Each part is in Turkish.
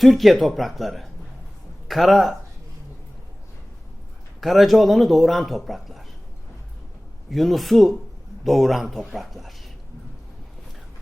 Türkiye toprakları. Kara Karacaoğlan'ı doğuran topraklar. Yunus'u doğuran topraklar.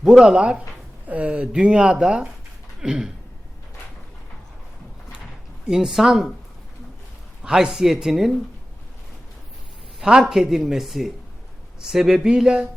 Buralar e, dünyada insan haysiyetinin fark edilmesi sebebiyle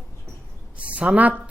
sanat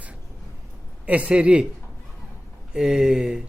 eseri e,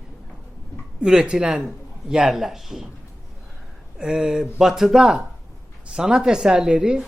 üretilen yerler. E, batıda sanat eserleri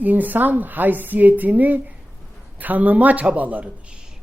insan haysiyetini tanıma çabalarıdır.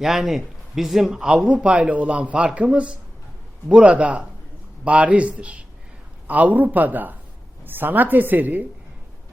Yani bizim Avrupa ile olan farkımız burada barizdir. Avrupa'da sanat eseri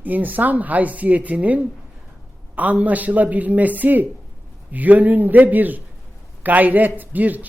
insan haysiyetinin anlaşılabilmesi yönünde bir gayret, bir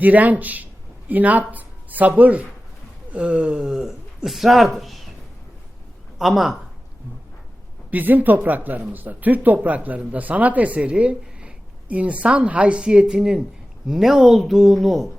direnç, inat, sabır, e, ısrardır. Ama bizim topraklarımızda, Türk topraklarında sanat eseri insan haysiyetinin ne olduğunu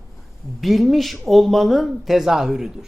bilmiş olmanın tezahürüdür.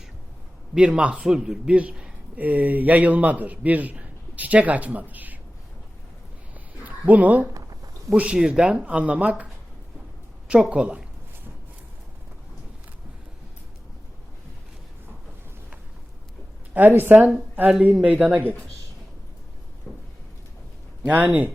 Bir mahsuldür, bir e, yayılmadır, bir çiçek açmadır. Bunu bu şiirden anlamak çok kolay. Er isen erliğin meydana getir. Yani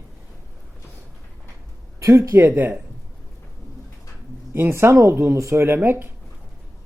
Türkiye'de insan olduğunu söylemek,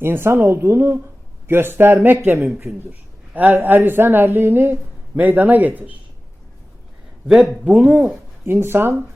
insan olduğunu göstermekle mümkündür. Er, er isen erliğini meydana getir. Ve bunu insan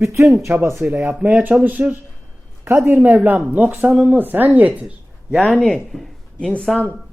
bütün çabasıyla yapmaya çalışır. Kadir Mevlam noksanımı sen yetir. Yani insan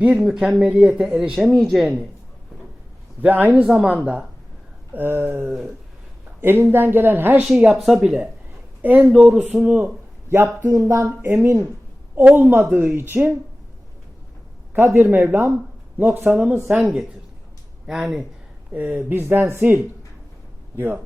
bir mükemmeliyete erişemeyeceğini ve aynı zamanda e, elinden gelen her şeyi yapsa bile en doğrusunu yaptığından emin olmadığı için Kadir Mevlam noksanımı sen getir. Yani e, bizden sil diyor.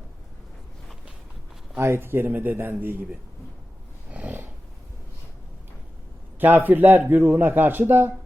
Ayet-i kerimede dendiği gibi. Kafirler güruhuna karşı da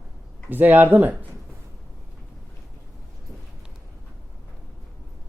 bize yardım et.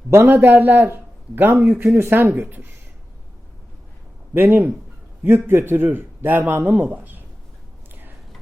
Bana derler gam yükünü sen götür. Benim yük götürür dermanım mı var?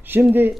Şimdi